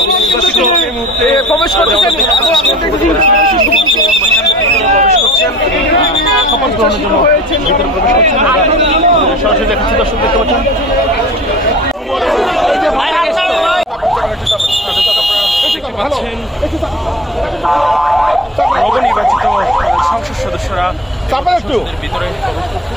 প্রবেশ করতেছেন প্রবেশ করছেন শপথ গ্রহণের জন্য ভিতরে প্রবেশ করছেন সরাসরি দেখাচ্ছি দর্শক দেখতে পাচ্ছেন দেখতে পাচ্ছেন নবনির্বাচিত সংসদ সদস্যরা ভিতরে প্রবেশ করছেন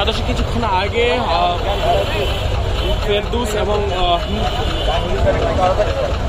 আদর্শ কিছুক্ষণ আগে ফেরদুস এবং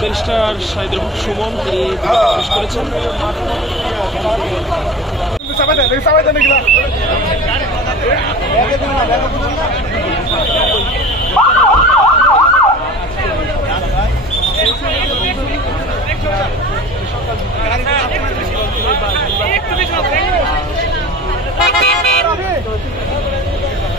ব্যারিস্টার সাইদুল হক সুমন তিনি প্রবেশ করেছেন। চাপেন দেন চাপেন দেন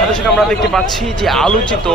দর্শক আমরা দেখতে পাচ্ছি যে আলোচিত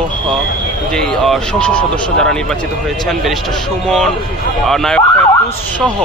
যে সংসদ সদস্য যারা নির্বাচিত হয়েছেন ব্যারিস্টার সুমন নায়ক সহ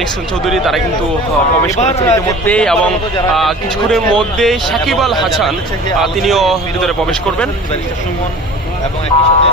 নিক্সন চৌধুরী তারা কিন্তু প্রবেশ করেছেন ইতিমধ্যে এবং কিছুক্ষণের মধ্যে সাকিব আল হাসান তিনিও ভিতরে প্রবেশ করবেন। এবং একই সাথে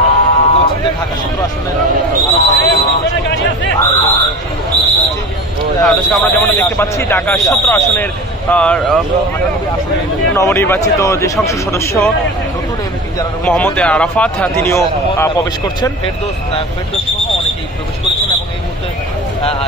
ঢাকা সদর আসনের দর্শক আমরা যেমনটা দেখতে পাচ্ছি ঢাকা সতেরো আসনের নবনির্বাচিত যে সংসদ সদস্য মোহাম্মদ আরাফাত তিনিও আহ, প্রবেশ করছেন ফেরদৌস নায়ক ফেরদৌস সহ অনেকেই প্রবেশ করেছেন এবং এই মুহূর্তে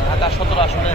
ঢাকা সদর আসনে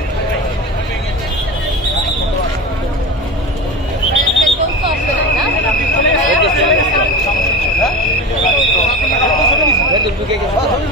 জিতুমণি তিনি